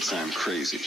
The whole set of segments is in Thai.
thinks I'm crazy.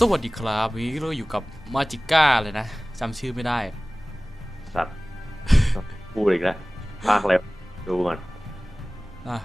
สวัสดีครับวันนี้เราอยู่กับมาจิก้าเลยนะจำชื่อไม่ได้ สัตว์ พูดอีกแล้วภาคอะไรดูก่อนอะ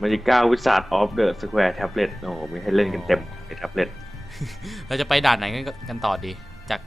มาจิก้าวิสาดออฟเดอะสแควร์แท็บเล็ตโอ้โหมีให้เล่นกันเต็มในแท็บเล็ตเราจะไปด่านไหนกันกันต่อดี จาก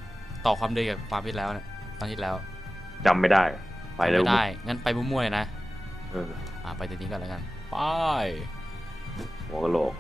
ต่อความเดิมกับความที่แล้วนะตอนที่แล้วจำไม่ได้ ไปแล้วไม่ได้ งั้นไปมั่วๆเลยนะเอออะไปตัวนี้ก่อนแล้วกันไปหัวกะโหลก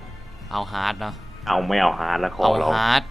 เอาฮาร์ดเนาะเอาไม่เอาฮาร์ดแล้วขอเอาเราฮาร์ด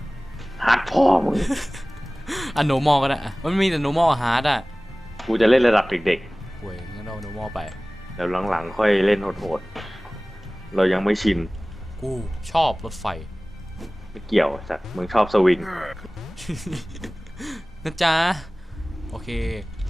ฮาร์ดพ่อมึงอะโนมอลก็ได้อะมันมีแต่โนมอลฮาร์ดอะกูจะเล่นระดับเด็กห่วยงั้นเอาโนมอลไป ๆแล้วหลังๆค่อยเล่นโหดๆเรายังไม่ชินกูชอบรถไฟ ไม่เกี่ยวสัตว์มึงชอบสวิง นะจ๊ะ โอเค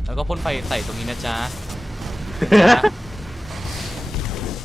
แล้วก็พ่นไฟใส่ตรงนี้นะจ๊ะ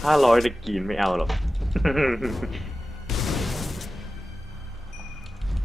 ห้าร้อยตะกีนไม่เอาหรอก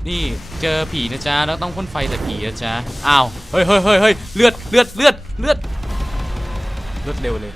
นี่เจอผีนะจ๊ะ แล้วต้องพ่นไฟใส่ผีนะจ๊ะ อ้าว เฮ้ยเฮ้ยเฮ้ยเฮ้ยเลือดเลือดเลือดเลือดเลือดเร็วเลย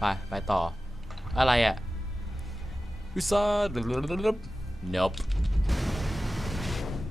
ไป ไปต่อ อะไรอะวิซ่าเนบ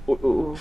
อุ๊ยอุ๊ยอุ๊ย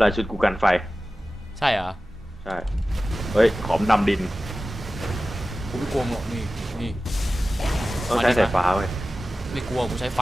ลายชุดกูกันไฟ ใช่เหรอ ใช่ เฮ้ย ขอมดำดิน กูไม่กลัวหรอกนี่นี่ ต้องใช้มาดิสายฟ้าเว้ย ไม่กลัวกูใช้ไฟ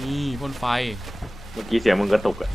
นี่พ่นไฟ เมื่อกี้เสียงมึงกระตุกอะ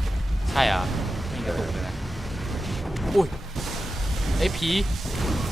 ใช่เหรอไม่กระตุกเลยนะ อุ้ยไอ้ยผี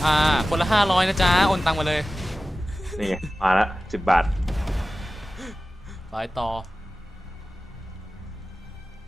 อ่า คนละห้าร้อยนะจ๊ะโอนตังมาเลย นี่ไงมาละสิบบาทร้อยต่อ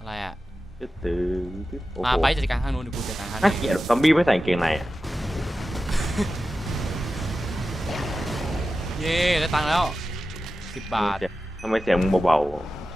อะไรอะตึ๊ดตึ๊ดตึ๊ดโอ้โหมาไปจัดการข้างนู้นเดี๋ยวกูจัดการข้างน่านี้เกลียดซอมบี้ไม่ใส่กางเกงในอะเย่ได้ตังค์แล้วสิบบาททำไมเสียงมึงเบา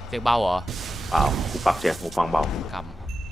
เสียงเบาเหรอๆเปล่ากูปรับเสียงหูฟังเบาก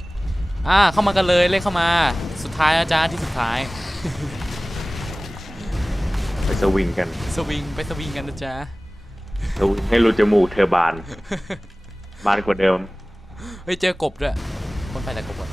ำอ่าเข้ามากันเลยเล่นเข้ามา สุดท้ายนะจ๊ะที่สุดท้าย ไปสวิงกันสวิงไปสวิงกันนะจ๊ะสวิงให้รูจมูกเธอบาน บานกว่าเดิม เฮ้ยเจอกบด้วยคนไปแต่กบอะ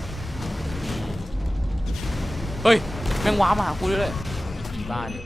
เฮ้ยแม่งว้ามาหากูด้วยผีบ้านี่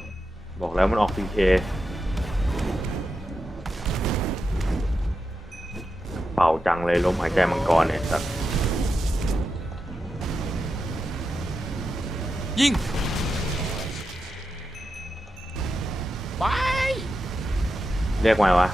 บอกแล้วมันออกพีเคเป่าจังเลยลมหายใจมังกรเนี่ยสัตว์ยิงไปเรียกไงวะ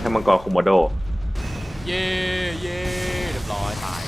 ให้มังกรคุโมโด เย่เย่เรียบร้อยตาย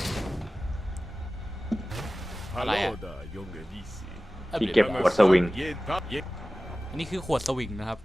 อะไรอะ Hallo da, junge Lisi. ที่เก็บขวดสวิง Jeden Tag, jeden อันนี้คือขวดสวิงนะครับ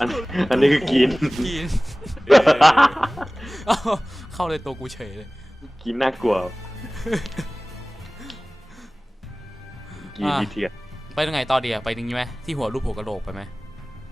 อันอันนี้คือกิน กินเอ้าเข้าเลยตัวกูเฉยเลย กินน่ากลัว กินอะดีเทียนไปตรงไหนต่อดีอะไปตรงนี้ไหมที่หัวรูปหัวกระโหลกไปไหม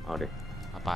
เอาเด็เอาไป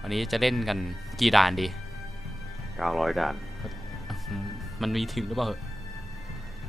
วันนี้จะเล่นกันกี่ด่านดีเก้าร้อยด่านอืมมันมีถึงหรือเปล่าเหอะ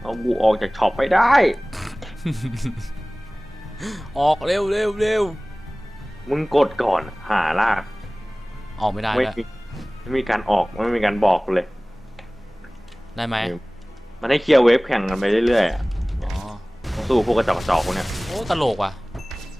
เอากูออกจากช็อปไปได้ ออกเร็วเร็วเร็วมึงกดก่อนหาลากออกไม่ได้ไม่แล้วมีไม่มีการออกไม่มีการบอกเลย ได้ไหมมันให้เคลียร์เวฟแข่งกันไปเรื่อยๆอะอ๋อสู้พวกกระจอกกระจอกพวกเนี้ยโอ้ตลกว่ะ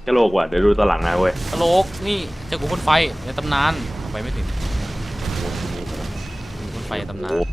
กระโหลกว่ะเดี๋ยวดูตอนหลังนะเว้ยตลกนี่เจ้ากูพ่นไฟในตำนานเอาไปไม่ถึงกูพ่นไฟในตำนาน โอ้โห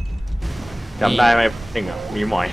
จำได้ไหมหนึ่งอะมีหมอย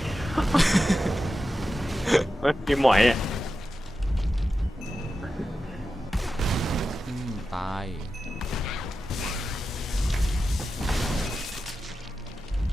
เอ้ยมีหมอยเนี่ยอืมตาย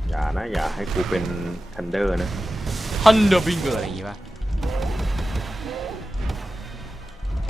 อย่านะ อย่าให้กูเป็นทันเดอร์นะ ฮันเดอร์บิงเกอร์อะไรอย่างงี้ป่ะ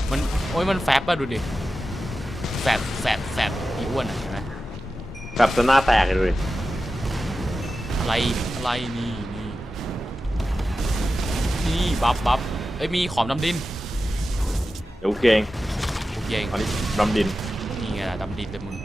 มัน โอ้ย มันแฟบป่ะ ดูดิ แฟบแฟบแฟบอีอ้วนอะเห็นไหมแบบจะหน้าแตกเลยดูดิอะไร อะไรนี่นี่นี่ บัฟบัฟเอ้ยมีขอมดำดินเดี๋ยวกูเก่งโอเคเองตอนนี้ดำดินนี่ไงล่ะดำดินเลยมึง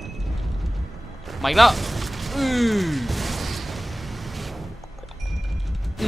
มาอีกแล้วอือ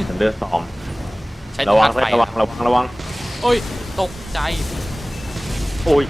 ทันเดอร์สองใช้ระวังธาตุไฟระวังระวังระวังโอ้ยตกใจโอ้ย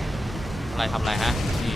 อะไรทำอะไรฮะนี่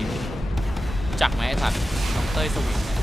รู้จักไหมไอ้สัตว์น้องเต้ยสวิงเนี่ย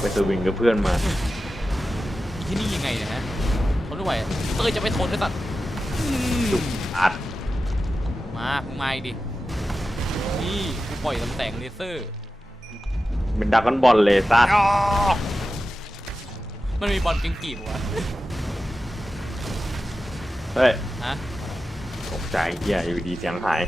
ไปสวิงกับเพื่อนมาที่นี่ยังไงเนะฮะท นไม่ไหวเต้ยจะไม่ทนด้วยสัตว์อืมจุกอัดมามึงมาอีกดินี่กูปล่อยลำแสงเลเซอร์เป็นดักกันบอลเลยซัดมันมีบอลกิงกีบวะเฮ้ยฮะตกใจเฮียอยู่ดีเสียงหาย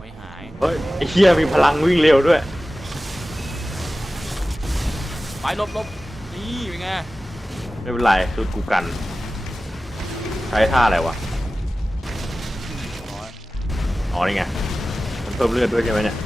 ไม่หายเฮ้ยไอ้เฮียมีพลังวิ่งเร็วด้วยไปลบลบนี่เป็นไงไม่เป็นไรสุดกูกัน ใช้ท่าอะไรวะร้อยอ๋อนี่ไง มันเพิ่มเลือดด้วยใช่ไหมเนี่ย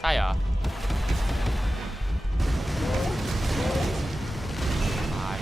ใช่เหรอ ตาย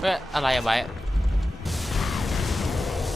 เฮ้ย อะไรอะไบร์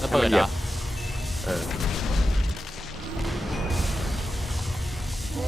ทระเบิดเหรอ เออ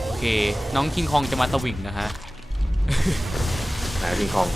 โอเค น้องคิงคองจะมาสวิงนะฮะ ไหนพิงคอง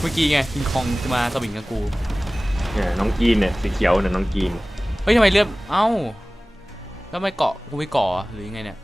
เมื่อกี้ไงคิงคองจะมาสวิงกับกู เนี่ยน้องกีนเนี่ยสีเขียวเนี่ยน้องกีนเฮ้ยทำไมเลือดเอ้า แล้วทำไมเกาะกูไม่เกาะหรือยังไงเนี่ย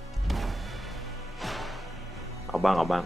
เอาบ้างเอาบ้าง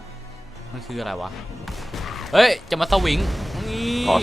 มันคืออะไรวะ เฮ้ย จะมาสวิงนี่เกาะ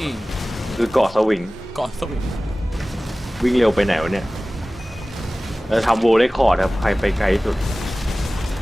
คือเกาะสวิงเกาะสวิง วิ่งเร็วไปไหนวะเนี่ยแล้วทำโวเลคคอร์ดครับใครไปไกลที่สุด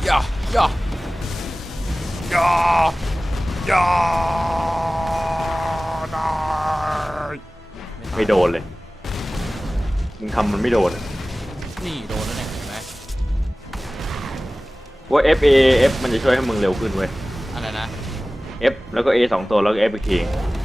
ย่าย่า ย่าย่าได้ไม่โดนเลย มึงทำมันไม่โดนอะนี่โดนแล้วเนี่ยเห็นไหมว่า F A F มันจะช่วยให้มึงเร็วขึ้นเว้ย อะไรนะ F แล้วก็ A สองตัวแล้วก็ F อีกที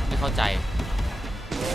ไม่เข้าใจ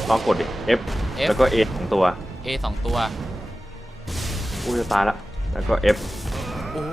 ลองกดดิ F F แล้วก็ A สองตัว A สองตัวอู้จะตายละ แล้วก็ F โอ้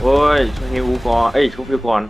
โอ้ยช่วยฮิวกูก่อนเอ้ยชุบฮิวก่อน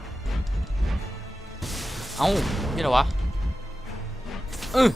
เอ้านี่เหรอวะเออ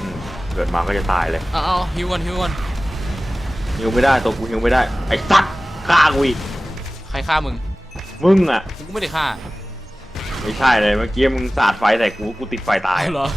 อืมเกิดมาก็จะตายเลยเอาเอาฮิวก่อนฮิวก่อนฮิวไม่ได้ตัวกูฮิวไม่ได้ไอ้สัตว์ฆ่ากูอีกใครฆ่ามึงมึงอะกูไม่ได้ฆ่าไม่ใช่เลยเมื่อกี้มึงสาดไฟใส่กูกูติดไฟตายเอาเหรอ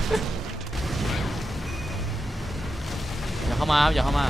อย่าเข้ามาครับอย่าเข้ามา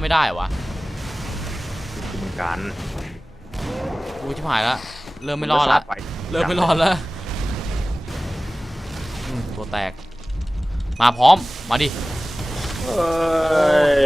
ไม่ได้เหรอวะคือมึงกันกูชิบหายแล้ว เริ่มไม่รอดละงก็สาไฟเริ่มไม่รอดแล้วอืมตัวแตก มาพร้อมมาดิเอ้ย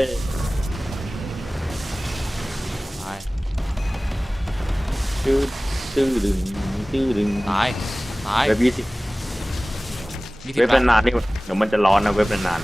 ตายตื้อตื้อดึงตื้อดึงตายตายเว็บยี่สิบยี่สิบเว็บแล้วนานๆนี่เดี๋ยวมันจะร้อนนะเว็บนาน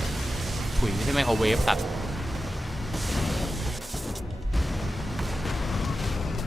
ถุยไม่ใช่ไมโครเวฟสัตว์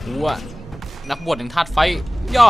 กูอะนั กบวชแห่งธาตุไฟย่อ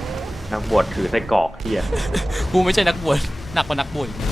ๆนักบวชถือไส้กรอกเที่ยกูไม่ใช่นักบวชหนักกว่านักบวชอีกนะ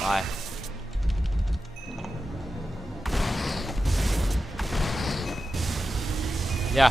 ไปอย่า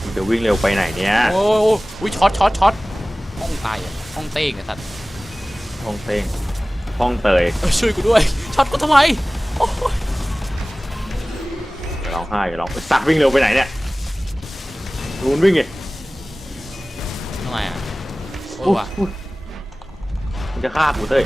มึงจะวิ่งเร็วไปไหนเนี่ยโอ้ยโอ้ยอุ้ยช็อตช็อตช็อตห้องตายอะห้องเต้งไอ้สัตว์ห้องเต้งห้องเตยเออช่วยกูด้วยช็อตกูทำไมโอ้ย อย่าร้องไห้อย่าร้องไอ้สัตว์วิ่งเร็วไปไหนเนี่ยดูมันวิ่งไงทำไมอะโอ้ยอุ๊ยว่ะอุ๊ยมันจะฆ่ากูเต้ย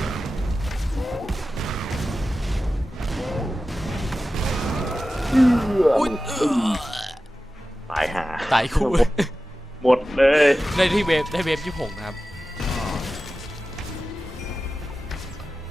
อุ้ยเออตายหาตายคู่หมดเลยได้ที่เวฟได้เวฟยี่หกนะครับ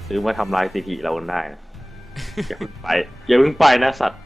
ซื้อมาทำลายสถิติเรากันได้นะอย่าเพิ่งไปอย่าเพิ่งไปนะสัตว์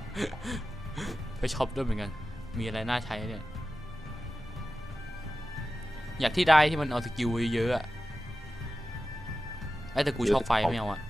ไปช็อปด้วยเหมือนกัน มีอะไรน่าใช้เนี่ย อยากที่ได้ที่มันเอาสกิลเยอะๆอะไอ้ยแต่กูชอบไฟไม่เอาอะ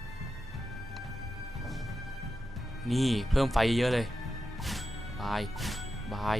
นี่เพิ่มไฟเยอะเลย บาย บาย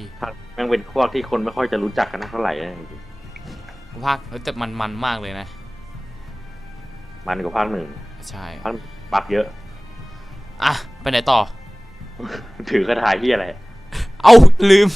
แม่งเป็นพวกที่คนไม่ค่อยจะรู้จักกันนะเท่าไหร่นะจริงภาคเอ้ยแต่มันมันมากเลยนะ ๆมันกับภาคหนึ่งใช่ภาคบักเยอะ อะ ไปไหนต่อ ถือกระถายที่อะไร เอาลืม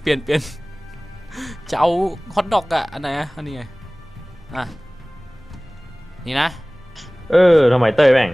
เปลี่ยนเปลี่ยนจะเอาฮอทดอกอะอันไหนอะอันนี้ไงอะนี่นะเออทำไมเต้ยแม่ง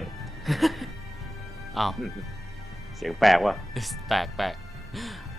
อ้าวเสียงแปลกว่ะแปลกแปลก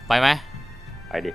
ไปไหมไปดิ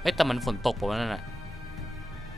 เอ้ยแต่มันฝนตกปะวะนั่นน่ะ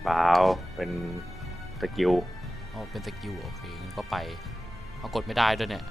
เปล่าเป็นสกิลออ๋อเป็นสกิลโอเคงั้นก็ไปเอากดไม่ได้ด้วยเนี่ย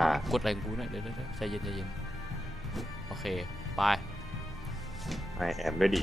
อ่ากดอะไรของกูหน่อยเดี๋ยวเดี๋ยวเดี๋ยวใจเย็นใจเย็นโอเคไปไอแอมด้วยดิ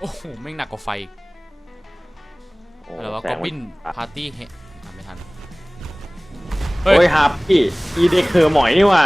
โอ้โหแม่งหนักกว่าไฟอีกโอ้อะไรวะแสก็งมับินอะพาร์ตี้เฮทำไม่ทันโอ้ยฮับพี่อีเด็กเฮอร์หมอยนี่หว่า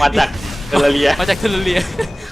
มาจากเกลเลียมาจากเทเลเรีย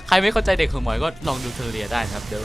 ใครไม่เข้าใจเด็กของหมอยก็ลองดูเทเลเรียได้นะครับเดี๋ยว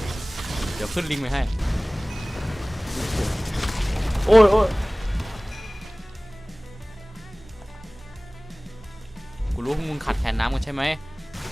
เดี๋ยวขึ้นลิงก์ไว้ให้ โอ้ยโอ้ย รู้ว่ามึงขาดแคลนน้ำกันใช่ไหม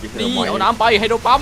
อีเฮอนี่ร์หมอยเอาน้ำไปไฮโดรปั๊ม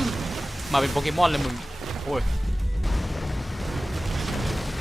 มาเป็นโปเกมอนเลยมึงโอ้ย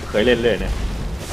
เคยเล่นเลยเนี่ย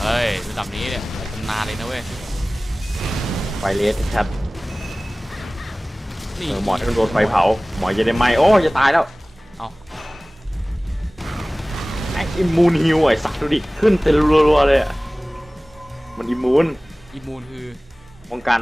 เฮ้ยระดับนี้เนี่ยตำนานเลยนะเว้ยไฟเลสชัดนี่เออหมอต้องโดนไฟเผา หมอจะได้ไหมโอ้จะตายแล้วเอาไอ้อิมมูนฮิวไอ้สัตว์ดูดิขึ้นเต็มรัวๆเลยอะมันอิมมูนอิมมูนคือป้องกัน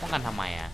ป้องกันทำไมอะ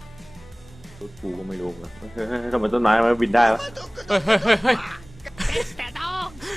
กูก็ไม่รู้เหมือนกันเฮ้ยเฮ้ยเฮ้ยทำไมต้นไม้มันบินได้วะเฮ้ยเฮ้ยเฮ้ยเฮ้ย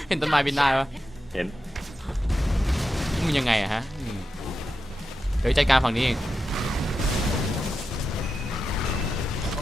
เห็นต้นไม้บินได้ปะเห็นมึงยังไงอะฮะอืมเดี๋ยวจัดการฝั่งนี้เอง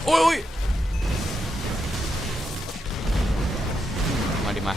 โอ้ยโอ้ยอืมมาดิมา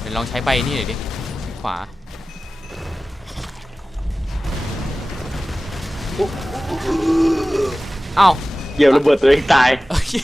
เดี๋ยวลองใช้ใบนี่หน่อยดิขวา เอ้าเหยียบระเบิดตัวเองตายโอเค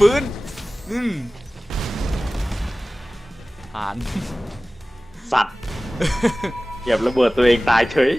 ปืนอืมผ่าน สัตว์เหยียบระเบิดตัวเองตายเฉย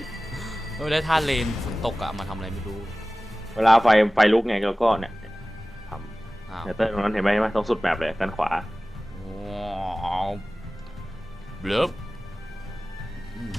เออได้ท่าเลนฝนตกอะมาทำอะไรไม่รู้เวลาไฟไฟลุกไงเราก็เนี่ยทอ้าวำเนี่ยเต้นตรงนั้นเห็นไหมไหมตรงสุดแบบเลยด้านขวาว้าวเบลบอืม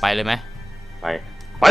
ไปเลยไหมไปไป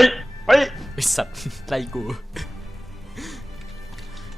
ไป ไอสัตว์ไล่กู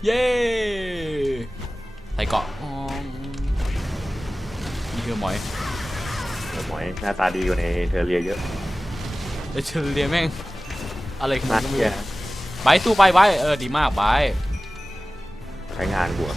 เย้ใส่เกาะอ๋อนี่คือหมอยเออหมอยหน้าตาดีกว่าในเทอร์เรียเยอะเดี๋ยวเชลเรียแม่ง อะไรของน่ามันก็ไม่เกลียดรู้ไปสู้ไปไปเออดีมากไปใช้งานบวก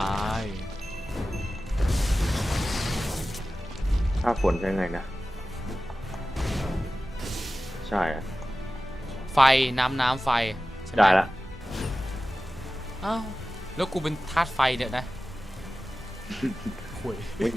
ตายถ้าฝนใช้ไงนะ ใช่อะไฟน้ำน้ำไฟใช่หมได้ละอ้าวแล้วกูเป็นธาตุไฟเนี่ยนะคุยไม่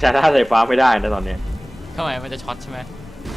ใช้ท่าไฟฟ้าไม่ได้นะตอนเนี้ยทำไมมันจะช็อตใช่ไหม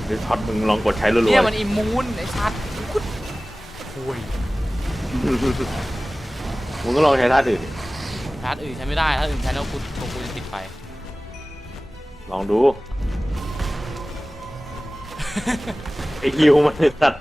หรือช็อตมึงลองกดใช้รัวเนี่ยมันอิมมูนไอ้สัตว์คุดคุยๆมึงก็ลองใช้ท่าอื่นดิธาตุอื่นใช้ไม่ได้ธาตุอื่นใช้แล้วกูตัวกูจะติดไฟลองดูไอฮิวมันตัด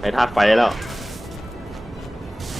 ใช้ท่าไฟแล้ว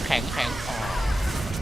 แข็งแข็งอ๋อ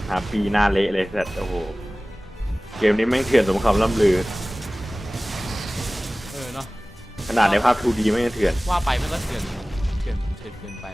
หาปีหน้าเละเลยสัตว์โอ้โห เกมนี้แม่งเถื่อนสมคำล่ำลือ เออเนาะขนาดในภาพ 2D แม่งยังเถื่อน ว่าไปมันก็เถื่อนเถื่อนเถื่อนเกินไป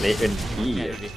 เละเป็นขี้เนี่ยดูดิ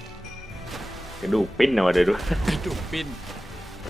กระดูกปิ้นออกมาเดี๋ยวดูกระดูกปิ้น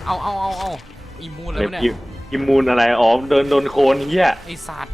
เอาเอาเอาเอาอิมมูนอะแล้ไรวเนี่ยอิมอิมมูนอะไรอ๋อเดินโดนโคนเฮียไอ้สัตว์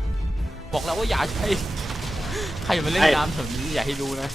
บอกแล้วว่าอย่าใช้ ใครมาเล่นไอ้น้ำแถวนี้อย่าให้รู้นะ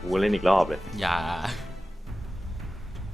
กูเล่นอีกรอบเลย อย่า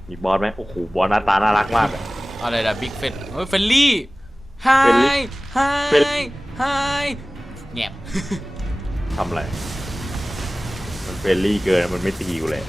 มีบอสไหมโอ้โห บอสหน้าตาน่ารักมากอะอะไรนะบิ๊กเฟนเฮ้ยเฟลลี่ไฮ Friendly ไฮ Friendly ไฮแงบทำอะไร มันเฟรนลี่เกิน มันไม่ตีกูเลย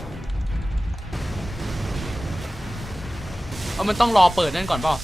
เอามันต้องรอเปิดนั่นก่อนเปล่า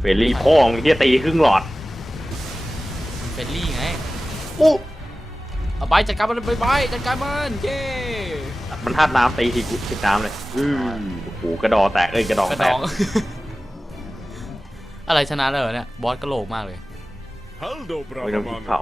เฟรนลี่พ่อมึงเฮียตีครึ่งหลอดมัน เฟลลี่ไงอู้เอาไปจัดการมันไปไปจัดการมันเย้มันธาตุน้ำตีทีกูติดน้ำเลยอือโอ้โหกระดอแตกเอ้ยกระดองกระแตดกอง อะไรชนะเลยเหรอเนี่ยบอสกระโหลกมากเลย Haldo, ไม่ต้องพริก bravo เผา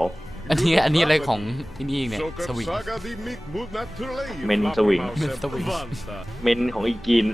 อันนี้อันนี้อะไรของที่นี่อีกเนี่ย So สวิง saga di mitt mod naturlige Men flappermaus swing. är Men swing. vanta. เมนของอีกิน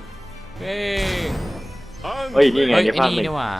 เฮ้ย Oj, det är inga- เฮ้ยไงไอ้นี่หนึ่งนี่หว่า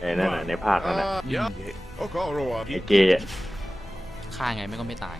ไอ้นั่นน่ะในภาคนั้นน่ะ Ah, ja, och Aroa. ไอ้เกย์อะฆ่าไงไม่ก็ไม่ตาย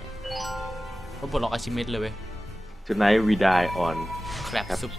ก็ปลดล็อกอาชิเมตเลยเว้ย tonight we die on แคลบครับ ซุป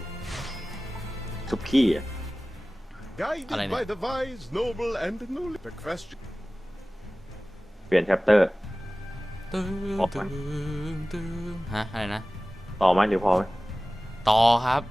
ซุปขี้อะ Guided Alla by the wise, noble and knowledge. The question เปลี่ยนแชปเตอร์ ตึงออกตึมางตึงฮะ อะไรนะ ต่อไหมหรือพอไหมต่อครับ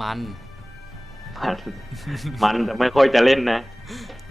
มัน มัน มันแต่ไม่ค่อยจะเล่นนะ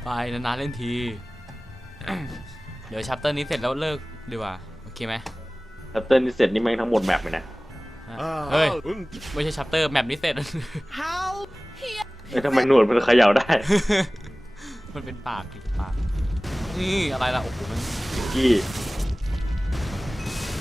ไปนานๆเล่นที เดี๋ยวชัปเตอร์นี้เสร็จแล้วเลิกดีกว่า โอเคไหมชัปเตอร์นี้เสร็จนี่แม่งทั้งหมดแมปเลยนะ Ah, Hey. und ไม่ใช่ชัปเตอร์แมปนี้เสร็จเอ้ยทำไมหนวดมันเขย่าได้ มันเป็นปากติดปากนี่อะไรล่ะ โอ้โหมันกี้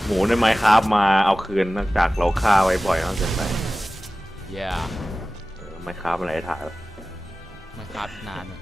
หมูในไม้คราฟมาเอาคืนนอกจากเราฆ่าไว้บ่อยมากเกินไปแย่เออไม้คราฟอะไรถ่าย มันคราฟนานอะ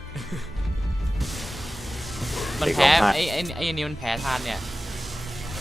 มันเด็กแพ้ร้องไห้ไอ้ไอ้ไอ้อันนี้มันแพ้ทานเนี่ย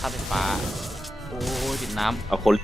ทานไฟฟ้า โอ้ยติดน้เอาคน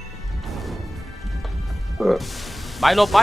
เออำไปหลบไป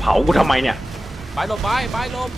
เผากูทำไมเนี่ย ไปหลบไปไปหลบ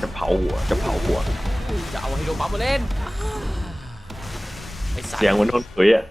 จะเผาหัว จะเผาหัวจะเอาไฮโดรบัมมาเล่น ไอ้สัตเสียงว์เหมือนโดนเผยอะ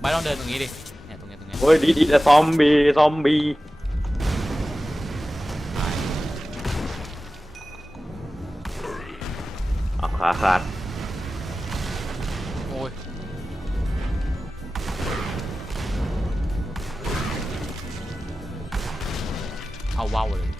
ไปลองเดินตรงนี้ดิ เนี่ยตรงเนี้ยตรงเนี้ย โอ้ยดีดีแต่ซอมบี้ ซอมบี้ ขาขาด โอ้ยเอาว้าวเลย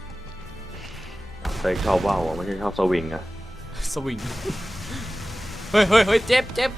เคยชอบว่าวอะไม่ใช่ชอบสวิงอะสวิง เฮ้ยเฮ้ยเฮ้ยเจ็บเจ็บ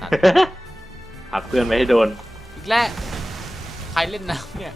สัตว์ผลักเพื่อนไปให้โดน อีกแล้ว ใครเล่นน้ำเนี่ย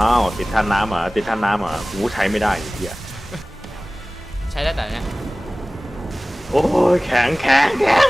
อ้าว ติดท่านน้ำเหรอะติดท่านน้ำเหรอะกูใช้ไม่ได้ไอ้เหี้ย ใช้ได้แต่เนี่ย โอ้ยแข็งแข็งแข็ง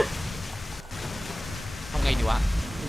ทำไงดีวะ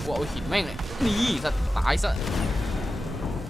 กูเอาหินแม่งเลยนี่สัตว์ตายซะ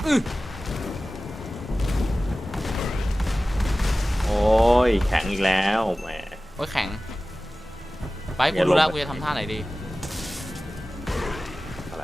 อื้อโอ้ยแข็งอีกแล้วแหม โอ้ยแข็ง ไปอกูย่าลงรู้แล้วไปกูจะทำท่าไหนดีอะไร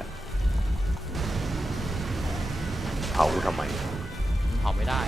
เผากูทำไมมันเผาไม่ได้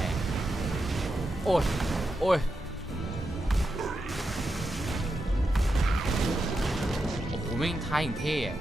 โอ้ย โอ้ย แม่งท่าอย่างเท่อะ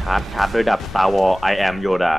ชาร์จชาร์จด้วยดับ Star Wars I am Yoda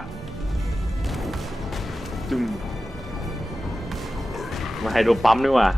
จุ้มมาให้โดนปั๊มด้วยว่ะ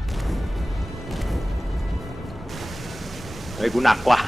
เฮ้ยกูหนักกว่า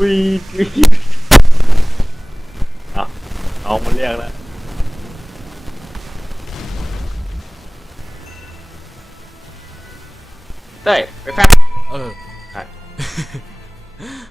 วีดวีดเอาเอามันเรียกแล้ว เต้ยไปแฟบเออใช่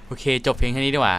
โอเค จบเพลงแค่นี้ดีกว่า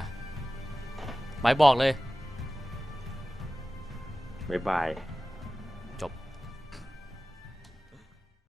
ไว้บอกเลย บ๊ายบาย